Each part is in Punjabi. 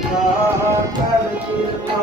ਕਿਰਪਾ ਕਰ ਕਿਰਪਾ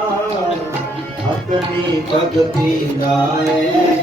ਆਪਣੀ ਭਗਤੀ ਲਾਏ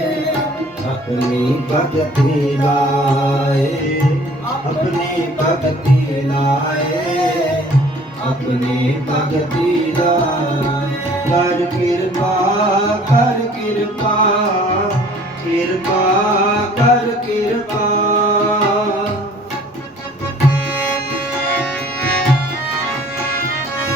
ਆਪਣੀ ਭਗਤੀ ਲਾਏ ਆਪਣੀ ਭਗਤੀ ਲਾਏ ਆਪਣੀ ਭਗਤੀ ਲਾਏ ਕਰ ਕਿਰਪਾ ਕਰ ਕਿਰਪਾ ਕਿਰਪਾ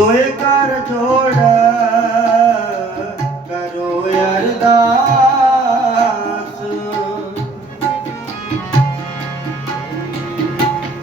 ਦੋਏ ਕਰ ਜੋੜ ਕਰੋ ਅਰਦਾਸ।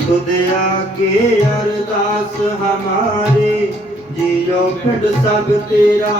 ਤੁਧ ਆਗੇ ਅਰਦਾਸ, ਹਮਾਰੇ ਜੀਓ ਫਿਟ ਸਭ ਤੇਰਾ।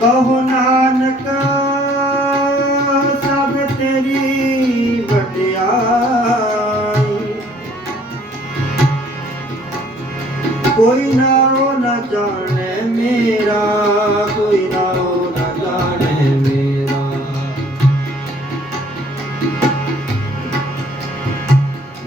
ਕਹੋ ਨਾਨਕ ਕੋਈ ਨਾ ਉਹ ਨਾ ਜਾਣੇ ਮੇਰਾ, ਕੋਈ ਨਾ ਉਹ ਨਾ ਜਾਣੇ ਮੇਰਾ।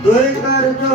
ਦੁਇ ਕਰ ਜੋੜ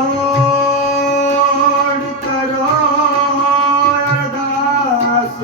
ਕਰੋ, ਅਰਦਾਸ।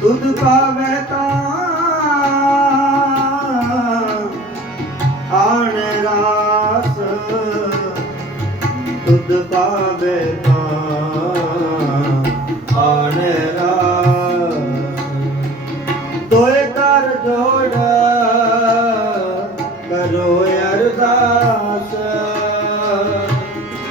ਤੁਧ ਪਾਵੇ ਤਾਂ ਤੁਧ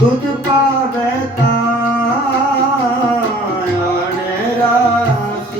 ਤੁਧ ਪਾਵੇ ਤਾਂ ਆਣੇ ਰਾਸ।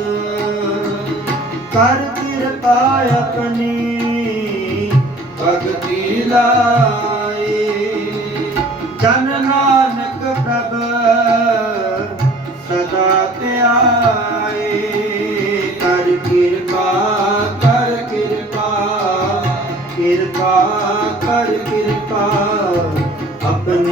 ਕਰ ਕਿਰਪਾ ਆਪਣੀ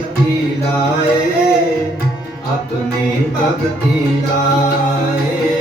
ਭਗਤੀ ਲਾਏ, ਆਪਣੀ ਭਗਤੀ ਲਾਏ।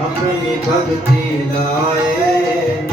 ਆਪਣੀ ਭਗਤੀ ਲਾਏ,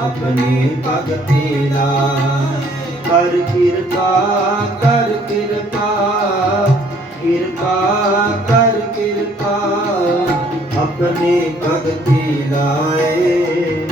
ਆਪਣੀ ਭਗਤੀ ਲਾਏ। ਕਰ ਕਿਰਪਾ ਕਰ ਕਿਰਪਾ ਕਿਰਪਾ, ਕਰ ਕਿਰਪਾ। ਆਪਣੀ ਭਗਤੀ ਲਾਏ,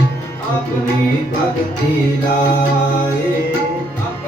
ਆਪਣੀ ਭਗਤੀ ਲਾਏ।